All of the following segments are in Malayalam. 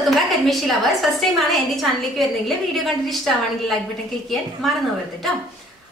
Welcome back admission lovers first time ആണ് എന്റെ ചാനലിലേക്ക് വരുന്നെങ്കിൽ വീഡിയോ കണ്ടിട്ട് ഇഷ്ടമാണെങ്കിൽ ലൈക്ക് ബട്ടൺ ക്ലിക്ക് ചെയ്യാൻ മറന്നു പോകരുത് കേട്ടോ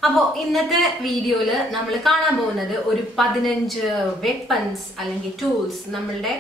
അപ്പോൾ ഇന്നത്തെ വീഡിയോയിൽ നമ്മൾ കാണാൻ പോകുന്നത് ഒരു പതിനഞ്ച് വെപ്പൺസ് അല്ലെങ്കിൽ ടൂൾസ് നമ്മളുടെ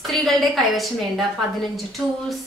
സ്ത്രീകളുടെ കൈവശം വേണ്ട പതിനഞ്ച് ടൂൾസ്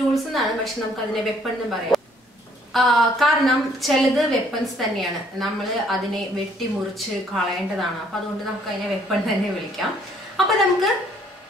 ടൂൾസ് എന്നാണ് പക്ഷെ നമുക്ക് അതിനെ വെപ്പൺ എന്ന് പറയാം. കാരണം ചിലത് വെപ്പൺസ് തന്നെയാണ്. നമ്മൾ അതിനെ വെട്ടിമുറിച്ച് കളയേണ്ടതാണ്. അപ്പൊ അതുകൊണ്ട് നമുക്ക് അതിനെ വെപ്പൺ തന്നെ വിളിക്കാം. അപ്പൊ നമുക്ക്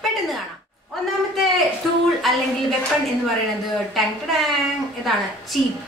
പെട്ടെന്ന് കാണാം. ഒന്നാമത്തെ ടൂൾ അല്ലെങ്കിൽ വെപ്പൺ എന്ന് പറയുന്നത് ടാങ് ടാങ് ഇതാണ്. ചീപ്പ്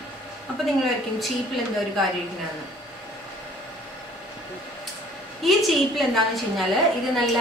അപ്പൊ നിങ്ങൾ വയ്ക്കും ചീപ്പിൽ എന്തോ ഒരു കാര്യം ഇരിക്കണമെന്ന് ഈ ചീപ്പിൽ എന്താണെന്ന് വെച്ച് കഴിഞ്ഞാൽ ഇത് നല്ല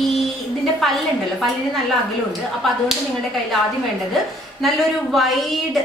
ഈ ഇതിന്റെ പല്ലുണ്ടല്ലോ. പല്ലിന് നല്ല അകലുണ്ട് അപ്പൊ അതുകൊണ്ട് നിങ്ങളുടെ കയ്യിൽ ആദ്യം വേണ്ടത് നല്ലൊരു വൈഡ്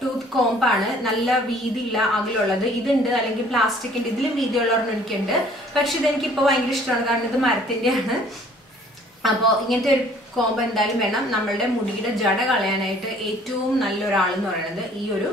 ടൂത്ത് കോമ്പാണ് നല്ല വീതിയുള്ള അകലുള്ളത്. ഇതുണ്ട് അല്ലെങ്കിൽ പ്ലാസ്റ്റിക്കിന്റെ ഇതിലും വീതിയുള്ളവരെണ്ണം എനിക്കുണ്ട്. പക്ഷെ ഇതെനിക്ക് ഇപ്പൊ ഭയങ്കര ഇഷ്ടമാണ്. കാരണം ഇത് മരത്തിന്റെയാണ്. അപ്പോൾ ഇങ്ങനത്തെ ഒരു കോമ്പ് എന്തായാലും വേണം. നമ്മളുടെ മുടിയുടെ ജട കളയാനായിട്ട് ഏറ്റവും നല്ലൊരാൾ എന്ന് പറയുന്നത് ഈ ഒരു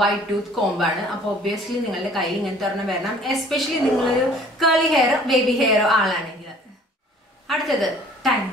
വൈറ്റ് ടൂത്ത് കോമ്പാണ് അപ്പോൾ ഒബ്വിയസ്ലി നിങ്ങളുടെ കയ്യിൽ ഇങ്ങനത്തെ ഒരെണ്ണം വരണം. എസ്പെഷ്യലി നിങ്ങളൊരു കേളി ഹെയറോ ബേബി ഹെയറോ ആളാണെങ്കിൽ. അടുത്തത് ടൈം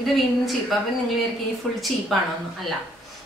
ഇത് വീണ്ടും ചീപ്പ് അപ്പം നിങ്ങൾ ഈ ഫുൾ ചീപ്പാണോ അല്ല.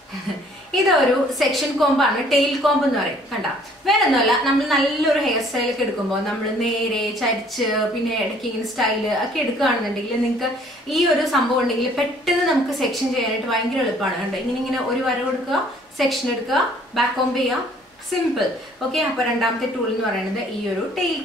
ഇതൊരു സെക്ഷൻ കോമ്പാണ് ടെയിൽ കോമ്പ് എന്ന് പറയും കണ്ട? വേറെ ഒന്നുമല്ല നമ്മൾ നല്ലൊരു ഹെയർ സ്റ്റൈലൊക്കെ എടുക്കുമ്പോൾ നമ്മൾ നേരെ ചരിച്ച് പിന്നെ ഇടയ്ക്ക് ഇങ്ങനെ സ്റ്റൈൽ ഒക്കെ എടുക്കുകയാണെന്നുണ്ടെങ്കിൽ നിങ്ങൾക്ക് ഈ ഒരു സംഭവം ഉണ്ടെങ്കിൽ പെട്ടെന്ന് നമുക്ക് സെക്ഷൻ ചെയ്യാനായിട്ട് ഭയങ്കര എളുപ്പമാണ് കണ്ടോ? ഇങ്ങനെ ഇങ്ങനെ ഒരു വര കൊടുക്കുക സെക്ഷൻ എടുക്കുക ബാക്ക് കോമ്പ് ചെയ്യുക സിമ്പിൾ ഓക്കെ അപ്പൊ രണ്ടാമത്തെ ടൂൾ എന്ന് പറയുന്നത് ഈ ഒരു ടെയിൽ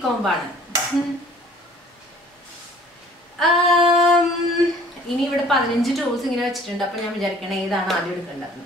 ആം, ഇനി ഇവിടെ പതിനഞ്ച് ടൂൾസ് ഇങ്ങനെ വെച്ചിട്ടുണ്ട്. അപ്പൊ ഞാൻ വിചാരിക്കണം ഏതാണ് ആദ്യം എടുക്കേണ്ടത്.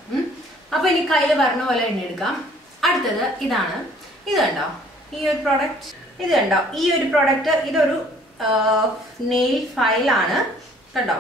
അപ്പോൾ അപ്പൊ ഇനി കയ്യിൽ പറഞ്ഞ പോലെ എണ്ണ എടുക്കാം. അടുത്തത് ഇതാണ്. ഇത് കണ്ടോ? ഈ ഒരു പ്രോഡക്റ്റ് ഇത് കണ്ടോ? ഈ ഒരു പ്രോഡക്റ്റ് ഇതൊരു നെയിൽ ഫയലാണ് കണ്ടോ?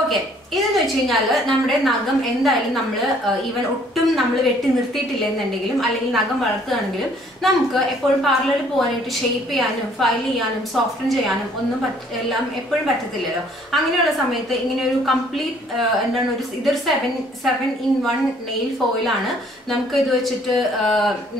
ഓക്കെ ഇതെന്ന് വെച്ച് കഴിഞ്ഞാൽ നമ്മുടെ നഖം എന്തായാലും നമ്മൾ ഈവൻ ഒട്ടും നമ്മൾ വെട്ടി നിർത്തിയിട്ടില്ല എന്നുണ്ടെങ്കിലും അല്ലെങ്കിൽ നഖം വളർത്തുകയാണെങ്കിലും നമുക്ക് എപ്പോഴും പാർലറിൽ പോകാനായിട്ട് ഷേപ്പ് ചെയ്യാനും ഫയൽ ചെയ്യാനും സോഫ്റ്റൻ ചെയ്യാനും ഒന്നും എല്ലാം എപ്പോഴും പറ്റത്തില്ലല്ലോ. അങ്ങനെയുള്ള സമയത്ത് ഇങ്ങനെ ഒരു കംപ്ലീറ്റ് എന്താണ് ഒരു ഇതൊരു seven seven in one nail ഫോയിലാണ് നമുക്ക് ഇത് വെച്ചിട്ട്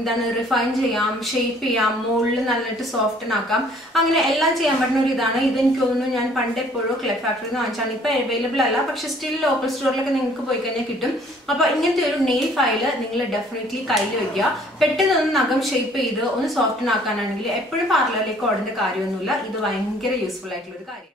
എന്താണ് റിഫൈൻ ചെയ്യാം ഷേപ്പ് ചെയ്യാം മുകളിൽ നന്നായിട്ട് സോഫ്റ്റൻ ആക്കാം. അങ്ങനെ എല്ലാം ചെയ്യാൻ പറ്റുന്ന ഒരു ഇതാണ്. ഇത് എനിക്ക് തോന്നുന്നു ഞാൻ പണ്ട് എപ്പോഴും ക്ലെഫ് ഫാക്ടറിയിൽ നിന്ന് വാങ്ങിച്ചാണ് ഇപ്പൊ അവൈലബിൾ അല്ല. പക്ഷെ സ്റ്റിൽ ലോക്കൽ സ്റ്റോറിലൊക്കെ നിങ്ങൾക്ക് പോയി കഴിഞ്ഞാൽ കിട്ടും. അപ്പോൾ ഇങ്ങനത്തെ ഒരു നെയിൽ ഫയൽ നിങ്ങൾ ഡെഫിനറ്റ്ലി കയ്യിൽ വയ്ക്കുക പെട്ടെന്ന് ഒന്ന് നഖം ഷേപ്പ് ചെയ്ത് ഒന്ന് സോഫ്റ്റൻ ആക്കാനാണെങ്കിൽ എപ്പോഴും പാർലറിലേക്ക് ഓടേണ്ട കാര്യമൊന്നുമില്ല. ഇത് ഭയങ്കര യൂസ്ഫുൾ ആയിട്ടുള്ള ഒരു കാര്യം.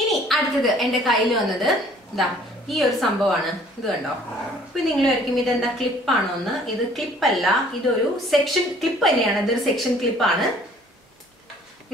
ഇനി അടുത്തത് എന്റെ കയ്യിൽ വന്നത് ഇതാ ഈ ഒരു സംഭവമാണ്. ഇത് കണ്ടോ? ഇപ്പൊ നിങ്ങൾ വിചാരിക്കും ഇതെന്താ ക്ലിപ്പാണോ എന്ന്. ഇത് ക്ലിപ്പല്ല ഇതൊരു സെക്ഷൻ ക്ലിപ്പ് തന്നെയാണ്. ഇതൊരു സെക്ഷൻ ക്ലിപ്പാണ്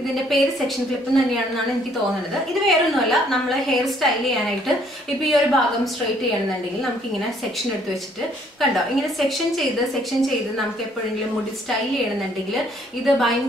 ഇതിന്റെ പേര് സെക്ഷൻ ക്ലിപ്പ് തന്നെയാണെന്നാണ് എനിക്ക് തോന്നുന്നത്. ഇത് വേറൊന്നുമല്ല നമ്മൾ ഹെയർ സ്റ്റൈൽ ചെയ്യാനായിട്ട് ഇപ്പൊ ഈ ഒരു ഭാഗം സ്ട്രെയിറ്റ് ചെയ്യണമെന്നുണ്ടെങ്കിൽ നമുക്ക് ഇങ്ങനെ സെക്ഷൻ എടുത്ത് വെച്ചിട്ട് കണ്ടോ? ഇങ്ങനെ സെക്ഷൻ ചെയ്ത് സെക്ഷൻ ചെയ്ത് നമുക്ക് എപ്പോഴെങ്കിലും മുടി സ്റ്റൈൽ ചെയ്യണമെന്നുണ്ടെങ്കിൽ ഇത് ഭയ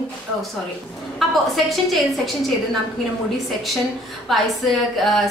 സോറി അപ്പോ സെക്ഷൻ ചെയ്ത് സെക്ഷൻ ചെയ്ത് നമുക്ക് ഇങ്ങനെ മുടി സെക്ഷൻ വൈസ്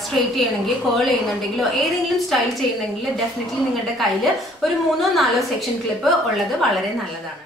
സ്ട്രെയിറ്റ് ചെയ്യണമെങ്കിൽ കോൾ ചെയ്യുന്നുണ്ടെങ്കിലോ ഏതെങ്കിലും സ്റ്റൈൽ ചെയ്യുന്നെങ്കിൽ ഡെഫിനറ്റ്ലി നിങ്ങളുടെ കയ്യിൽ ഒരു മൂന്നോ നാലോ സെക്ഷൻ ക്ലിപ്പ് ഉള്ളത് വളരെ നല്ലതാണ്.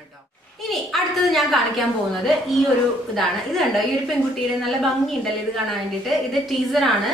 ഇനി അടുത്തത് ഞാൻ കാണിക്കാൻ പോകുന്നത് ഈ ഒരു ഇതാണ്. ഇത് കണ്ടോ? ഈ ഒരു പെൺകുട്ടിയുടെ നല്ല ഭംഗിയുണ്ടല്ലോ? ഇത് കാണാൻ വേണ്ടിയിട്ട്. ഇത് ടീസർ ആണ്.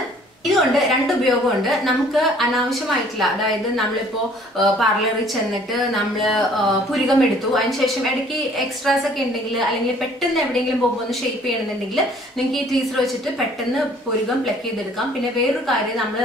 ഇതുകൊണ്ട് രണ്ട് ഉപയോഗമുണ്ട്. നമുക്ക് അനാവശ്യമായിട്ടില്ല. അതായത് നമ്മളിപ്പോ പാർലറിൽ ചെന്നിട്ട് നമ്മൾ പുരുകം എടുത്തു. അതിനുശേഷം ഇടയ്ക്ക് എക്സ്ട്രാസ് ഒക്കെ ഉണ്ടെങ്കിൽ അല്ലെങ്കിൽ പെട്ടെന്ന് എവിടെയെങ്കിലും പോകുമ്പോൾ ഒന്ന് ഷേപ്പ് ചെയ്യണമെന്നുണ്ടെങ്കിൽ നിങ്ങൾക്ക് ഈ ടീസർ വെച്ചിട്ട് പെട്ടെന്ന് പുരുകം പ്ലക്ക് ചെയ്തെടുക്കാം. പിന്നെ വേറൊരു കാര്യം നമ്മൾ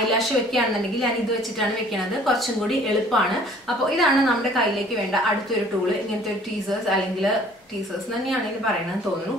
ഐലാഷ് വെക്കുകയാണെന്നുണ്ടെങ്കിൽ ഞാൻ ഇത് വെച്ചിട്ടാണ് വെക്കണത്. കുറച്ചും കൂടി എളുപ്പമാണ്. അപ്പോൾ ഇതാണ് നമ്മുടെ കയ്യിലേക്ക് വേണ്ട അടുത്തൊരു ടൂൾ ഇങ്ങനത്തെ ഒരു ടീസേഴ്സ് അല്ലെങ്കിൽ ടീസേഴ്സ് തന്നെയാണ് ഇത് പറയണമെന്ന് തോന്നുന്നു.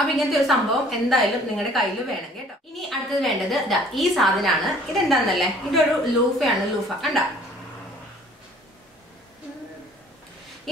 അപ്പൊ ഇങ്ങനത്തെ ഒരു സംഭവം എന്തായാലും നിങ്ങളുടെ കയ്യിൽ വേണം കേട്ടോ. ഇനി അടുത്തത് വേണ്ടത് ഇതാ ഈ സാധനമാണ് ഇതെന്താന്നല്ലേ? ഒരു ലൂഫയാണ് ലൂഫ. കണ്ട?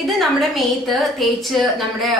ഇത് നമ്മുടെ മേത്ത് തേച്ച് നമ്മുടെ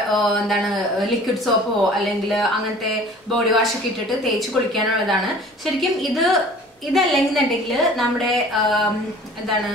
എന്താണ് ലിക്വിഡ് സോപ്പോ അല്ലെങ്കിൽ അങ്ങനത്തെ ബോഡി വാഷ് ഒക്കെ ഇട്ടിട്ട് തേച്ച് കുളിക്കാനുള്ളതാണ്. ശരിക്കും ഇത് ഇതല്ലെന്നുണ്ടെങ്കിൽ നമ്മുടെ എന്താണ്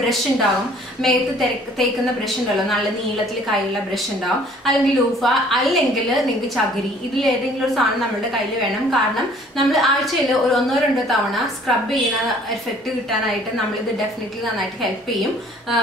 ബ്രഷ് ഉണ്ടാവും മേത്ത് തേക്കുന്ന ബ്രഷ് ഉണ്ടല്ലോ നല്ല നീളത്തിൽ കൈയുള്ള ബ്രഷ് ഉണ്ടാവും അല്ലെങ്കിൽ ലൂഫ അല്ലെങ്കിൽ നിങ്ങൾക്ക് ചകിരി. ഇതിൽ ഏതെങ്കിലും ഒരു സാധനം നമ്മളുടെ കയ്യിൽ വേണം. കാരണം നമ്മൾ ആഴ്ചയിൽ ഒരു ഒന്നോ രണ്ടോ തവണ സ്ക്രബ് ചെയ്യുന്ന എഫക്റ്റ് കിട്ടാനായിട്ട് നമ്മൾ ഇത് ഡെഫിനറ്റ്ലി നന്നായിട്ട് ഹെൽപ്പ് ചെയ്യും.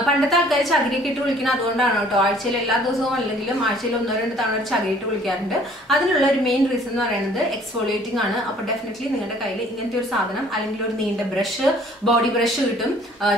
പണ്ടത്തെ ആൾക്കാർ ചകിരിയൊക്കെ ഇട്ട് വിളിക്കുന്നത് അതുകൊണ്ടാണ് കേട്ടോ. ആഴ്ചയിൽ എല്ലാ ദിവസവും അല്ലെങ്കിലും ആഴ്ചയിൽ ഒന്നോ രണ്ടോ തവണ ഒരു ചകിരി ഇട്ട് വിളിക്കാറുണ്ട്. അതിനുള്ള ഒരു മെയിൻ റീസൺ എന്ന് പറയുന്നത് എക്സ്ഫോളിയേറ്റിംഗ് ആണ്. അപ്പോൾ ഡെഫിനറ്റ്ലി നിങ്ങളുടെ കയ്യിൽ ഇങ്ങനത്തെ ഒരു അല്ലെങ്കിൽ ഒരു നീണ്ട ബ്രഷ് ബോഡി ബ്രഷ് കിട്ടും.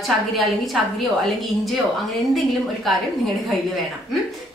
ചകിരി അല്ലെങ്കിൽ ചകിരിയോ അല്ലെങ്കിൽ ഇഞ്ചയോ അങ്ങനെ എന്തെങ്കിലും ഒരു കാര്യം നിങ്ങളുടെ കയ്യിൽ വേണം.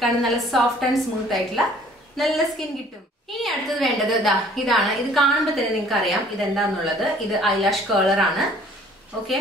കാരണം നല്ല സോഫ്റ്റ് ആൻഡ് സ്മൂത്ത് ആയിട്ടുള്ള നല്ല സ്കിൻ കിട്ടും. ഇനി അടുത്തത് വേണ്ടത് ഇതാ ഇതാണ്. ഇത് കാണുമ്പോൾ തന്നെ നിങ്ങൾക്ക് അറിയാം ഇതെന്താന്നുള്ളത്. ഇത് ഐലാഷ് കേളർ ആണ്. ഓക്കെ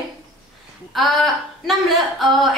നമ്മൾ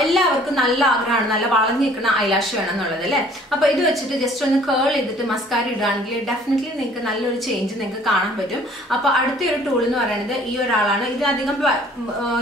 എല്ലാവർക്കും നല്ല ആഗ്രഹമാണ് നല്ല വളഞ്ഞു നിൽക്കുന്ന ഐലാഷ് വേണം എന്നുള്ളത് അല്ലേ? അപ്പൊ ഇത് വെച്ചിട്ട് ജസ്റ്റ് ഒന്ന് കേൾ ചെയ്തിട്ട് മസ്കാര ഇടുകയാണെങ്കിൽ ഡെഫിനറ്റ്ലി നിങ്ങൾക്ക് നല്ലൊരു ചേഞ്ച് നിങ്ങൾക്ക് കാണാൻ പറ്റും. അപ്പൊ അടുത്തൊരു ടൂൾ എന്ന് പറയുന്നത് ഈ ഒരാളാണ്. ഇതിനധികം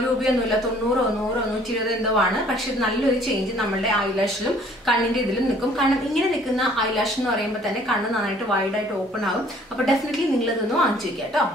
രൂപയൊന്നുമില്ല. തൊണ്ണൂറോ നൂറോ നൂറ്റി ഇരുപത് എന്തോ ആണ്. പക്ഷെ ഇത് നല്ലൊരു ചേഞ്ച് നമ്മളുടെ ഐലാഷിലും കണ്ണിന്റെ ഇതിലും നിൽക്കും. കാരണം ഇങ്ങനെ നിൽക്കുന്ന ഐലാഷ് എന്ന് പറയുമ്പോൾ തന്നെ കണ്ണ് നന്നായിട്ട് വൈഡ് ആയിട്ട് ഓപ്പൺ ആകും അപ്പൊ ഡെഫിനറ്റ്ലി നിങ്ങൾ ഇതൊന്ന് വാങ്ങിച്ചു വെക്കുക കേട്ടോ.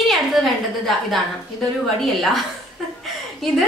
ഇനി അടുത്തത് വേണ്ടത് ഇതാണ്. ഇതൊരു വടിയല്ല. ഇത്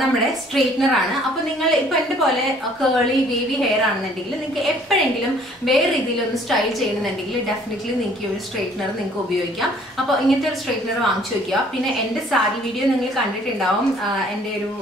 നമ്മുടെ സ്ട്രെയിറ്റ്നർ ആണ്. അപ്പൊ നിങ്ങൾ ഇപ്പൊ എന്റെ പോലെ കേളി വേവി ഹെയർ ആണെന്നുണ്ടെങ്കിൽ നിങ്ങൾക്ക് എപ്പോഴെങ്കിലും വേറെ രീതിയിൽ ഒന്ന് സ്റ്റൈൽ ചെയ്യണമെന്നുണ്ടെങ്കിൽ ഡെഫിനറ്റ്ലി നിങ്ങൾക്ക് ഈ ഒരു സ്ട്രെയിറ്റ്നർ നിങ്ങൾക്ക് ഉപയോഗിക്കാം. അപ്പോൾ ഇങ്ങനത്തെ ഒരു സ്ട്രെയിറ്റ്നർ വാങ്ങിച്ചു വെക്കുക. പിന്നെ എന്റെ സാരി വീഡിയോ നിങ്ങൾ കണ്ടിട്ടുണ്ടാവും. എന്റെ ഒരു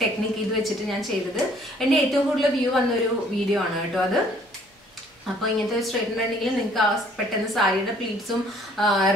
ടെക്നിക്ക് ഇത് വെച്ചിട്ട് ഞാൻ ചെയ്തത്. എന്റെ ഏറ്റവും കൂടുതൽ വ്യൂ വന്ന ഒരു വീഡിയോ ആണ് കേട്ടോ അത്. അപ്പോൾ ഇങ്ങനത്തെ സ്ട്രൈറ്റനർ ഉണ്ടെങ്കിൽ നിങ്ങൾക്ക് ആ പെട്ടെന്ന് സാരിയുടെ പ്ലീറ്റ്സും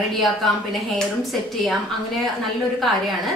റെഡിയാക്കാം പിന്നെ ഹെയറും സെറ്റ് ചെയ്യാം. അങ്ങനെ നല്ലൊരു കാര്യമാണ്.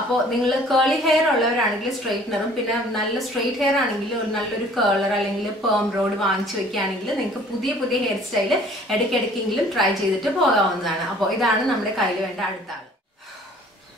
അപ്പോൾ നിങ്ങൾ കേളി ഹെയർ ഉള്ളവരാണെങ്കിൽ സ്ട്രൈറ്റ്നറും പിന്നെ നല്ല സ്ട്രെയിറ്റ് ഹെയർ ആണെങ്കിൽ ഒരു നല്ലൊരു കേളർ അല്ലെങ്കിൽ പേം റോഡ് വാങ്ങിച്ചു വെക്കുകയാണെങ്കിൽ നിങ്ങൾക്ക് പുതിയ പുതിയ ഹെയർ സ്റ്റൈൽ ഇടയ്ക്കിടയ്ക്കെങ്കിലും ട്രൈ ചെയ്തിട്ട് പോകാവുന്നതാണ്. അപ്പോൾ ഇതാണ് നമ്മുടെ കയ്യിൽ വേണ്ട അടുത്ത ആൾ.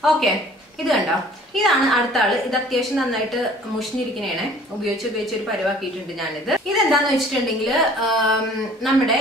ഓക്കെ ഇത് കണ്ടോ? ഇതാണ് അടുത്ത ആൾ. ഇത് അത്യാവശ്യം നന്നായിട്ട് മുഷിഞ്ഞിരിക്കണേണ്. ഉപയോഗിച്ച് ഉപയോഗിച്ച് ഒരു പരിവാക്കിയിട്ടുണ്ട് ഞാനിത്. ഇതെന്താന്ന് വെച്ചിട്ടുണ്ടെങ്കിൽ നമ്മുടെ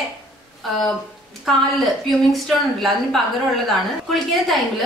കാലിൽ പ്യൂമിങ് സ്റ്റോൺ ഉണ്ടല്ലോ അതിന് പകരമുള്ളതാണ്. കുളിക്കുന്ന ടൈമിൽ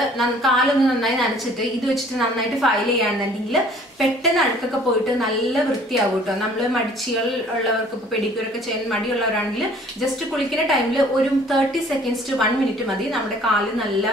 കാലൊന്ന് നന്നായി നനച്ചിട്ട് ഇത് വെച്ചിട്ട് നന്നായിട്ട് ഫയൽ ചെയ്യുകയാണെന്നുണ്ടെങ്കിൽ പെട്ടെന്ന് അഴുക്കൊക്കെ പോയിട്ട് നല്ല വൃത്തിയാകും കേട്ടോ നമ്മൾ മടിച്ചികൾ ഉള്ളവർക്ക് ഇപ്പോൾ പെഡിക്യൂറൊക്കെ ചെയ്യാൻ മടിയുള്ളവരാണെങ്കിൽ ജസ്റ്റ് കുളിക്കുന്ന ടൈമിൽ ഒരു thirty seconds to one minute മതി. നമ്മുടെ കാൽ നല്ല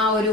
ആ ഒരു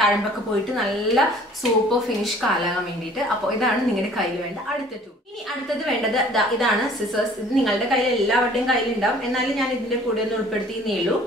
തഴമ്പൊക്കെ പോയിട്ട് നല്ല സൂപ്പർ ഫിനിഷ് കാലാകാൻ വേണ്ടിയിട്ട്. അപ്പോൾ ഇതാണ് നിങ്ങളുടെ കയ്യിൽ വേണ്ട അടുത്ത ടൂ ഇനി അടുത്തത് വേണ്ടത് ഇതാണ് സിസേഴ്സ് ഇത് നിങ്ങളുടെ കയ്യിൽ എല്ലാവരുടെയും കയ്യിലുണ്ടാവും. എന്നാലും ഞാൻ ഇതിന്റെ കൂടെ ഒന്ന് ഉൾപ്പെടുത്തിയെന്നേ ഉള്ളൂ.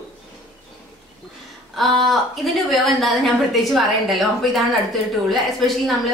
ഇതിന്റെ ഉപയോഗം എന്താണെന്ന് ഞാൻ പ്രത്യേകിച്ച് പറയണ്ടല്ലോ. അപ്പൊ ഇതാണ് അടുത്തൊരു ടൂൾ എസ്പെഷ്യലി നമ്മൾ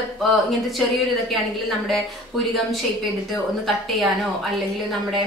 ഇങ്ങനത്തെ ചെറിയൊരു ഇതൊക്കെ ആണെങ്കിൽ നമ്മുടെ പുരികം ഷേപ്പ് ചെയ്തിട്ട് ഒന്ന് കട്ട് ചെയ്യാനോ അല്ലെങ്കിൽ നമ്മുടെ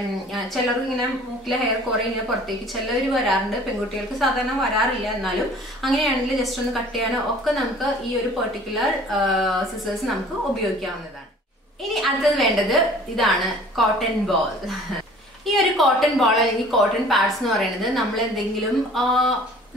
ചിലർക്ക് ഇങ്ങനെ മൂക്കിലെ ഹെയർ കുറെ ഇങ്ങനെ പുറത്തേക്ക് ചിലവർ വരാറുണ്ട്. പെൺകുട്ടികൾക്ക് സാധാരണ വരാറില്ല എന്നാലും. അങ്ങനെയാണെങ്കിൽ ജസ്റ്റ് ഒന്ന് കട്ട് ചെയ്യാനോ ഒക്കെ നമുക്ക് ഈ ഒരു പെർട്ടിക്കുലർ സിസേഴ്സ് നമുക്ക് ഉപയോഗിക്കാവുന്നതാണ്. ഇനി അടുത്തത് വേണ്ടത് ഇതാണ് കോട്ടൺ ബോൾ ഈ ഒരു കോട്ടൺ ബോൾ അല്ലെങ്കിൽ കോട്ടൺ പാഡ്സ് എന്ന് പറയുന്നത് നമ്മൾ എന്തെങ്കിലും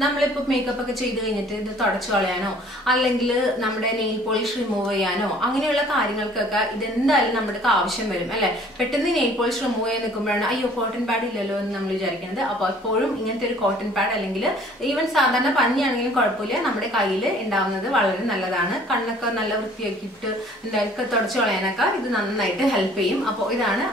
നമ്മളിപ്പോ മേക്കപ്പ് ഒക്കെ ചെയ്ത് കഴിഞ്ഞിട്ട് ഇത് തുടച്ചു കളയാനോ അല്ലെങ്കിൽ നമ്മുടെ നെയിൽ പോളിഷ് റിമൂവ് ചെയ്യാനോ അങ്ങനെയുള്ള കാര്യങ്ങൾക്കൊക്കെ ഇതെന്തായാലും നമ്മുടെ ആവശ്യം വരും അല്ലെ? പെട്ടെന്ന് നെയിൽ പോളിഷ് റിമൂവ് ചെയ്യാൻ നിൽക്കുമ്പോഴാണ് അയ്യോ കോട്ടൺ പാഡ് ഇല്ലല്ലോ എന്ന് നമ്മൾ വിചാരിക്കുന്നത്. അപ്പോൾ എപ്പോഴും ഇങ്ങനത്തെ ഒരു കോട്ടൺ പാഡ് അല്ലെങ്കിൽ ഈവൻ സാധാരണ പഞ്ഞിയാണെങ്കിലും കുഴപ്പമില്ല നമ്മുടെ കയ്യിൽ ഉണ്ടാവുന്നത് വളരെ നല്ലതാണ്. കണ്ണൊക്കെ നല്ല വൃത്തിയാക്കിയിട്ട് എന്തായാലും തുടച്ചു കളയാനൊക്കെ ഇത് നന്നായിട്ട് ഹെൽപ്പ് ചെയ്യും. അപ്പോൾ ഇതാണ്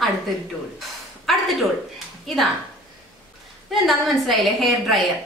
അടുത്തൊരു ടൂൾ അടുത്ത ടൂൾ ഇതാണ്. ഇതെന്താണെന്ന് മനസ്സിലായില്ലേ? ഹെയർ ഡ്രയർ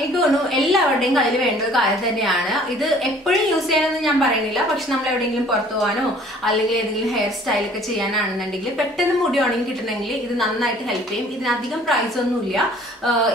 എനിക്ക് തോന്നുന്നു എല്ലാവരുടെയും കയ്യിൽ വേണ്ട ഒരു കാര്യം തന്നെയാണ്. ഇത് എപ്പോഴും യൂസ് ചെയ്യണമെന്ന് ഞാൻ പറയുന്നില്ല. പക്ഷെ നമ്മൾ എവിടെയെങ്കിലും പുറത്തു പോകാനോ അല്ലെങ്കിൽ ഏതെങ്കിലും ഹെയർ സ്റ്റൈലൊക്കെ ചെയ്യാനാണെന്നുണ്ടെങ്കിൽ പെട്ടെന്ന് മുടി ഉണങ്ങി കിട്ടണമെങ്കിൽ ഇത് നന്നായിട്ട് ഹെൽപ്പ് ചെയ്യും. ഇതിനധികം പ്രൈസ് ഒന്നുമില്ല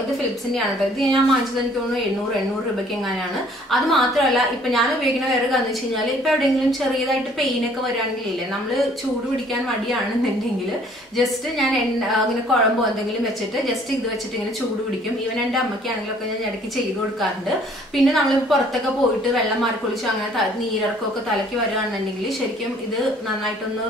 ഇത് ഫിലിപ്സിന്റെ ആണ് ഇത് ഞാൻ വാങ്ങിച്ചത് എനിക്ക് തോന്നുന്നു എണ്ണൂറ് എണ്ണൂറ് രൂപയ്ക്ക് എങ്ങനെയാണ് അത് മാത്രമല്ല ഇപ്പൊ ഞാൻ ഉപയോഗിക്കുന്ന വേറെ കാര്യം വെച്ച് കഴിഞ്ഞാൽ ഇപ്പൊ എവിടെയെങ്കിലും ചെറിയതായിട്ട് പെയിൻ ഒക്കെ വരികയാണെങ്കിൽ ഇല്ലേ നമ്മൾ ചൂട് പിടിക്കാൻ മടിയാണെന്നുണ്ടെങ്കിൽ ജസ്റ്റ് ഞാൻ ഇങ്ങനെ കുഴമ്പോ എന്തെങ്കിലും വെച്ചിട്ട് ജസ്റ്റ് ഇത് വെച്ചിട്ട് ഇങ്ങനെ ചൂട് പിടിക്കും. ഈവൻ എന്റെ അമ്മയ്ക്കാണെങ്കിലൊക്കെ ഞാൻ ഇടയ്ക്ക് ചെയ്ത് കൊടുക്കാറുണ്ട്. പിന്നെ നമ്മൾ പുറത്തൊക്കെ പോയിട്ട് വെള്ളം മാറിക്കൊളിച്ച് അങ്ങനെ നീരിറക്കമൊക്കെ തലയ്ക്ക് വരികയാണെന്നുണ്ടെങ്കിൽ ശരിക്കും ഇത് നന്നായിട്ടൊന്ന്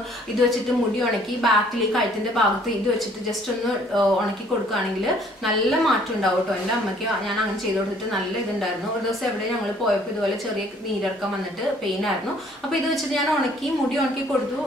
ഇത് വെച്ചിട്ട് മുടി ഉണക്കി ബാക്കിൽ കഴുത്തിന്റെ ഭാഗത്ത് ഇത് വെച്ചിട്ട് ജസ്റ്റ് ഒന്ന് ഉണക്കി കൊടുക്കുകയാണെങ്കിൽ നല്ല മാറ്റം ഉണ്ടാവും കേട്ടോ എന്റെ അമ്മയ്ക്ക് ഞാൻ അങ്ങനെ ചെയ്ത് കൊടുത്തിട്ട് നല്ല ഇതുണ്ടായിരുന്നു. ഒരു ദിവസം എവിടെ ഞങ്ങൾ പോയപ്പോൾ ഇതുപോലെ ചെറിയ നീരിറക്കം വന്നിട്ട് പെയിൻ ആയിരുന്നു. അപ്പോൾ ഇത് വെച്ചിട്ട് ഞാൻ ഉണക്കി മുടി ഉണക്കി കൊടുത്തു.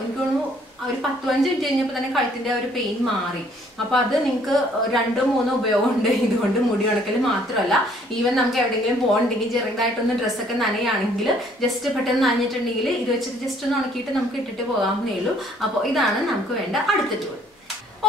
എനിക്ക് തോന്നുന്നു ഒരു പത്ത് പതിനഞ്ച് മിനിറ്റ് കഴിഞ്ഞപ്പോൾ തന്നെ കഴുത്തിന്റെ ഒരു പെയിൻ മാറി. അപ്പോൾ അത് നിങ്ങൾക്ക് രണ്ടോ മൂന്നോ ഉപയോഗമുണ്ട്. ഇതുകൊണ്ട് മുടി ഉണക്കൽ മാത്രമല്ല ഈവൻ നമുക്ക് എവിടെയെങ്കിലും പോകണമെങ്കിൽ ചെറുതായിട്ടൊന്ന് ഡ്രസ്സൊക്കെ നനയാണെങ്കിൽ ജസ്റ്റ് പെട്ടെന്ന് നനഞ്ഞിട്ടുണ്ടെങ്കിൽ ഇത് വെച്ചിട്ട് ജസ്റ്റ് ഒന്ന് ഉണക്കിയിട്ട് നമുക്ക് ഇട്ടിട്ട് പോകാവുന്നേ ഉള്ളൂ. അപ്പോൾ ഇതാണ് നമുക്ക് വേണ്ട അടുത്ത ടൂൾ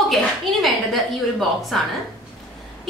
ഓക്കെ ഇനി വേണ്ടത് ഈ ഒരു ബോക്സ് ആണ്.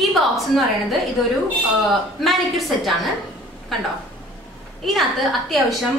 ഈ ബോക്സ് എന്ന് പറയുന്നത് ഇതൊരു മാനിക്യൂർ സെറ്റ് ആണ്. കണ്ടോ? ഇതിനകത്ത് അത്യാവശ്യം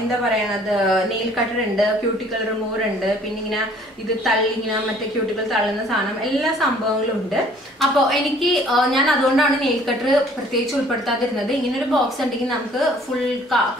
എന്താ പറയണത് നെയിൽ കട്ടർ ഉണ്ട് ക്യൂട്ടിക്കൽ റിമൂവർ ഉണ്ട് പിന്നെ ഇങ്ങനെ ഇത് തള്ളി ഇങ്ങനെ മറ്റേ ക്യൂട്ടിക്കൽ തള്ളുന്ന സാധനം എല്ലാ സംഭവങ്ങളും ഉണ്ട്. അപ്പോൾ എനിക്ക് ഞാൻ അതുകൊണ്ടാണ് നെയിൽ കട്ടർ പ്രത്യേകിച്ച് ഉൾപ്പെടുത്താതിരുന്നത്. ഇങ്ങനെ ഒരു ബോക്സ് ഉണ്ടെങ്കിൽ നമുക്ക് ഫുൾ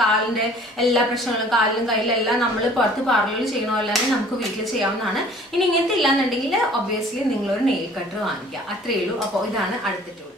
കാലിന്റെ എല്ലാ പ്രശ്നങ്ങളും കാലിലും കയ്യിലും എല്ലാം നമ്മൾ പുറത്ത് പാർലറിൽ ചെയ്യണോ അല്ലാതെ നമുക്ക് വീട്ടിൽ ചെയ്യാവുന്നതാണ്. ഇനി ഇങ്ങനത്തെ ഇല്ലാന്നുണ്ടെങ്കിൽ ഒബ്വിയസ്ലി നിങ്ങളൊരു നെയിൽ കട്ടർ വാങ്ങിക്കുക. അത്രയേ ഉള്ളൂ. അപ്പോൾ ഇതാണ് അടുത്ത ടൂൾ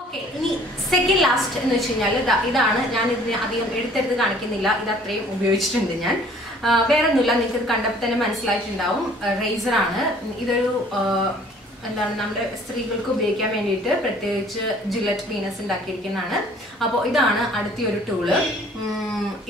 ഓക്കെ ഇനി സെക്കൻഡ് ലാസ്റ്റ് എന്ന് വെച്ച് കഴിഞ്ഞാൽ ഇതാണ് ഞാൻ ഇതിന് അധികം എടുത്തെടുത്ത് കാണിക്കുന്നില്ല. ഇത് അത്രയും ഉപയോഗിച്ചിട്ടുണ്ട് ഞാൻ. വേറെ ഒന്നുമില്ല നിങ്ങൾക്ക് ഇത് കണ്ടപ്പോൾ തന്നെ മനസ്സിലായിട്ടുണ്ടാവും. റേസർ ആണ്. ഇതൊരു എന്താണ് നമ്മുടെ സ്ത്രീകൾക്ക് ഉപയോഗിക്കാൻ വേണ്ടിയിട്ട് പ്രത്യേകിച്ച് ജില്ലറ്റ് വീനസ് ഉണ്ടാക്കിയിരിക്കുന്നതാണ്. അപ്പോൾ ഇതാണ് അടുത്ത ഒരു ടൂൾ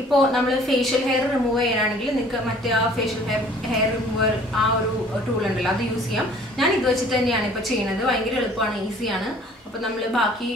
ഇപ്പോൾ നമ്മൾ ഫേഷ്യൽ ഹെയർ റിമൂവ് ചെയ്യാനാണെങ്കിൽ നിങ്ങൾക്ക് മറ്റേ ആ ഫേഷ്യൽ ഹെയർ ഹെയർ റിമൂവർ ആ ഒരു ടൂൾ ഉണ്ടല്ലോ. അത് യൂസ് ചെയ്യാം. ഞാൻ ഇത് വെച്ചിട്ട് തന്നെയാണ് ഇപ്പോൾ ചെയ്യുന്നത്. ഭയങ്കര എളുപ്പമാണ് ഈസിയാണ് അപ്പോൾ നമ്മൾ ബാക്കി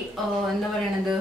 എന്താ പറയണത്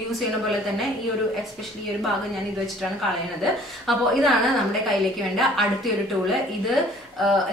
യൂസ് ചെയ്യുന്ന പോലെ തന്നെ ഈ ഒരു എസ്പെഷ്യലി ഈ ഒരു ഭാഗം ഞാൻ ഇത് വെച്ചിട്ടാണ് കളയണത്. അപ്പോൾ ഇതാണ് നമ്മുടെ കയ്യിലേക്ക് വേണ്ട അടുത്ത ഒരു ടൂൾ ഇത്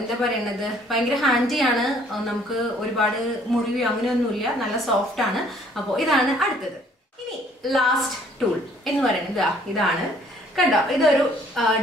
എന്താ പറയണത് ഭയങ്കര ഹാൻഡിയാണ് നമുക്ക് ഒരുപാട് മുറിവ് അങ്ങനെയൊന്നുമില്ല. നല്ല സോഫ്റ്റ് ആണ്. അപ്പോൾ ഇതാണ് അടുത്തത്. ഇനി ലാസ്റ്റ് ടൂൾ എന്ന് പറയുന്നത് ഇതാ ഇതാണ്. കണ്ടോ? ഇതൊരു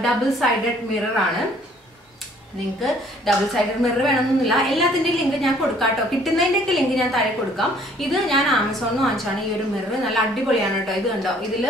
ഡബിൾ സൈഡഡ് മിറർ ആണ്. നിങ്ങൾക്ക് ഡബിൾ സൈഡഡ് മിറർ വേണമെന്നൊന്നുമില്ല. എല്ലാത്തിന്റെയും ലിങ്ക് ഞാൻ കൊടുക്കാം കേട്ടോ കിട്ടുന്നതിന്റെയൊക്കെ ലിങ്ക് ഞാൻ താഴെ കൊടുക്കാം. ഇത് ഞാൻ ആമസോണിൽ വാങ്ങിച്ചാണ് ഈ ഒരു മിറർ നല്ല അടിപൊളിയാണ് കേട്ടോ ഇത് കണ്ടോ? ഇതിൽ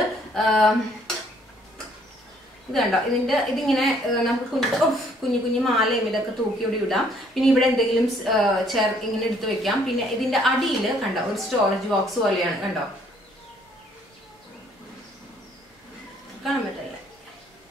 ഇത് കണ്ടോ? ഇതിന്റെ ഇതിങ്ങനെ നമുക്ക് കുഞ്ഞു കുഞ്ഞു കുഞ്ഞു മാലയും ഇതൊക്കെ തൂക്കി ഇവിടെ ഇടാം. പിന്നെ ഇവിടെ എന്തെങ്കിലും ചേർ ഇങ്ങനെ എടുത്ത് വെക്കാം. പിന്നെ ഇതിന്റെ അടിയിൽ കണ്ടോ? ഒരു സ്റ്റോറേജ് ബോക്സ് പോലെയാണ്. കണ്ടോ? കാണാൻ പറ്റില്ല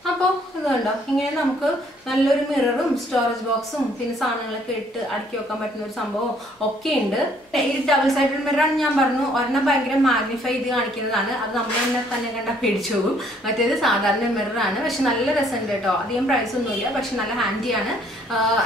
അപ്പോൾ ഇത് കണ്ടോ? ഇങ്ങനെ നമുക്ക് നല്ലൊരു മിററും സ്റ്റോറേജ് ബോക്സും പിന്നെ സാധനങ്ങളൊക്കെ ഇട്ട് അടുക്കി വെക്കാൻ പറ്റുന്ന ഒരു സംഭവം ഒക്കെ ഉണ്ട്. ഈ ഡബിൾ സൈഡഡ് മിററാണ് ഞാൻ പറഞ്ഞു. ഒരെണ്ണം ഭയങ്കര മാഗ്നിഫൈ ചെയ്ത് കാണിക്കുന്നതാണ്. അത് നമ്മൾ തന്നെ തന്നെ കണ്ടാൽ പേടിച്ചു പോകും. മറ്റേത് സാധാരണ മിററാണ് പക്ഷെ നല്ല രസമുണ്ട് കേട്ടോ. അധികം പ്രൈസ് ഒന്നുമില്ല പക്ഷെ നല്ല ഹാൻഡിയാണ്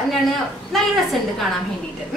എന്നാണ് നല്ല രസമുണ്ട് കാണാൻ വേണ്ടിയിട്ട്.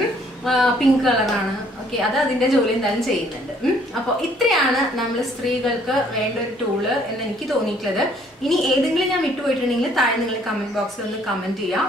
പിങ്ക് കളറാണ് ഓക്കെ അത് അതിന്റെ ജോലി എന്തായാലും ചെയ്യുന്നുണ്ട്. അപ്പോൾ ഇത്രയാണ് നമ്മൾ സ്ത്രീകൾക്ക് വേണ്ട ഒരു ടൂൾ എന്ന് എനിക്ക് തോന്നിയിട്ടുള്ളത്. ഇനി ഏതെങ്കിലും ഞാൻ വിട്ടുപോയിട്ടുണ്ടെങ്കിൽ താഴെ നിങ്ങൾ കമന്റ് ബോക്സിൽ ഒന്ന് കമന്റ് ചെയ്യാം.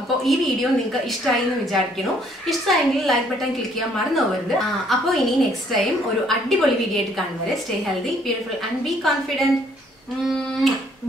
അപ്പോൾ ഈ വീഡിയോ നിങ്ങൾക്ക് ഇഷ്ടമായി എന്ന് വിചാരിക്കുന്നു. ഇഷ്ടമായെങ്കിൽ ലൈക്ക് ബട്ടൺ ക്ലിക്ക് ചെയ്യാൻ മറന്നു പോകരുത്. അപ്പോൾ ഇനി നെക്സ്റ്റ് ടൈം ഒരു അടിപൊളി വീഡിയോ ആയിട്ട് കാണുന്നവരെ stay healthy beautiful and be confident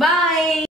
bye